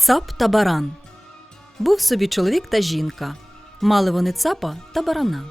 Цап та баран. Був собі чоловік та жінка. Мали вони цапа та барана.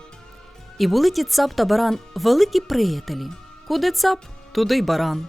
І були ті цап та баран великі приятелі. Куди цап, туди й баран.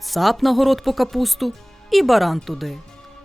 Цап на город по капусту, і баран туди.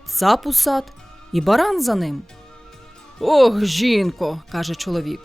Цап у сад, і баран за ним. Ох, жінко, каже чоловік.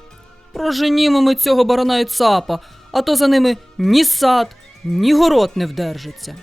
Проженімо ми цього барана і цапа, а то за ними ні сад, ні город не вдержиться.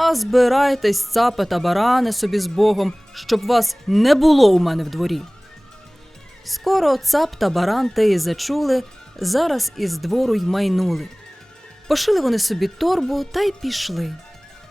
А збирайтесь, цапи та барани собі з Богом, щоб вас не було у мене в дворі. Скоро цап та баран те й зачули, зараз із двору й майнули. Пошили вони собі торбу та й пішли.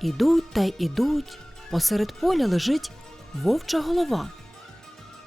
Ідуть та й ідуть, посеред поля лежить вовча голова.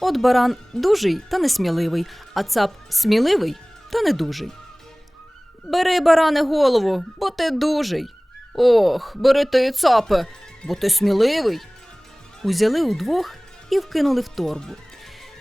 От баран дужий та несміливий, а цап сміливий та недужий. Бери, баране, голову, бо ти дужий. Ох, бери ти, цапе, бо ти сміливий. Узяли удвох і вкинули в торбу.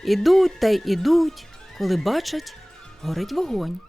Ідуть та й ідуть, коли бачать, горить вогонь.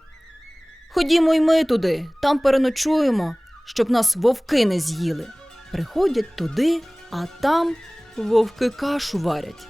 Ходімо й ми туди, там переночуємо, щоб нас вовки не з'їли. Приходять туди, а там вовки кашу варять.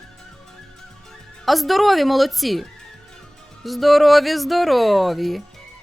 А здорові молодці. Здорові, здорові.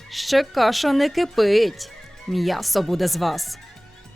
Ще каша не кипить. М'ясо буде з вас.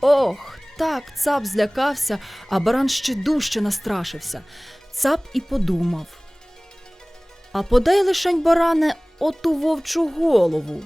Ох, так цап злякався, а баран ще дужче настрашився. Цап і подумав. А подай лишень баране оту вовчу голову.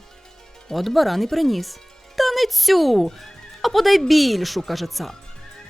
От баран і приніс. Та не цю, а подай більшу, каже цап.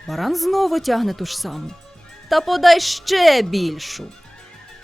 Баран знову тягне ту ж саму. Та подай ще більшу.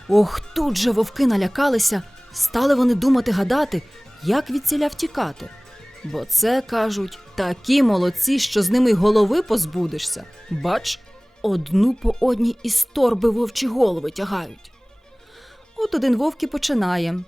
Ох, тут же вовки налякалися, стали вони думати гадати, як від ціля втікати. Бо це, кажуть, такі молодці, що з ними голови позбудешся. Бач, одну по одній із торби вовчі голови тягають. От один вовк і починає.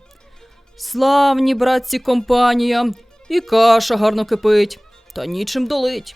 Славні, братці, компанія, і каша гарно кипить, та нічим долить.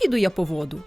Піду я по воду.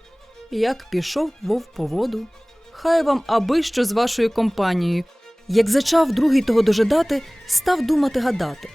Як пішов вовк по воду, хай вам аби що з вашою компанією. Як зачав другий того дожидати, став думати гадати.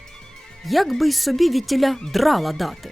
Як би й собі від тіля драла дати.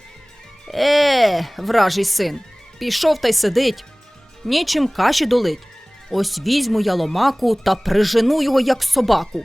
Е, вражий син, пішов та й сидить, нічим каші долить. Ось візьму я ломаку та прижену його, як собаку.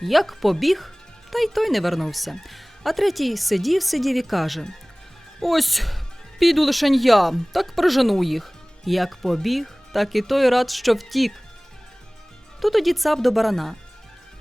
Як побіг, та й той не вернувся. А третій сидів, сидів і каже: Ось піду лишень я, так прижену їх. Як побіг, так і той рад, що втік. Тут тоді цап до барана.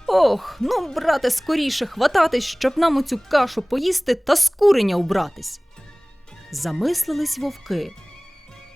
Ох, ну, брате, скоріше хвататись, щоб нам оцю кашу поїсти та з куреня убратись. Замислились вовки.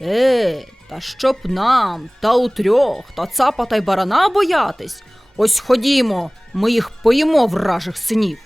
Е, та щоб нам, та у трьох, та цапа та й барана боятись. Ось ходімо, ми їх поїмо вражих синів.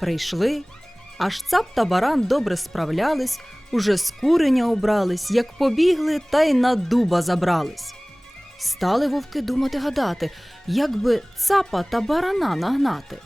Прийшли, аж цап та баран добре справлялись, уже з куреня убрались, як побігли, та й на дуба забрались. Стали вовки думати гадати, як би цапа та барана нагнати.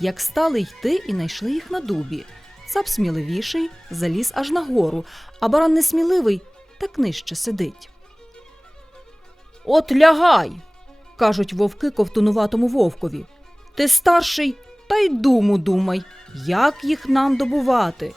Як стали йти і знайшли їх на дубі. Цап сміливіший, заліз аж на гору, а баран несміливий, так нижче сидить. От лягай, кажуть вовки ковтунуватому вовкові. Ти старший, та й думу думай, як їх нам добувати.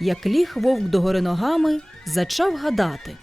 Як ліг вовк догори ногами, зачав гадати.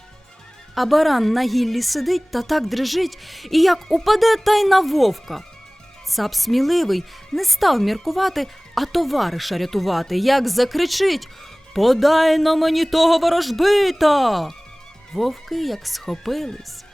А баран на гіллі сидить та так дрижить, і як упаде та й на вовка. Цап сміливий не став міркувати, а товариша рятувати, як закричить Подай на мені того ворожбита. Вовки як схопились,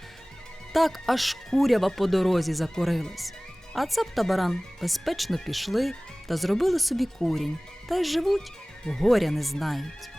так аж курява по дорозі закурилась. А цап та баран безпечно пішли та зробили собі курінь, та й живуть, горя не знають.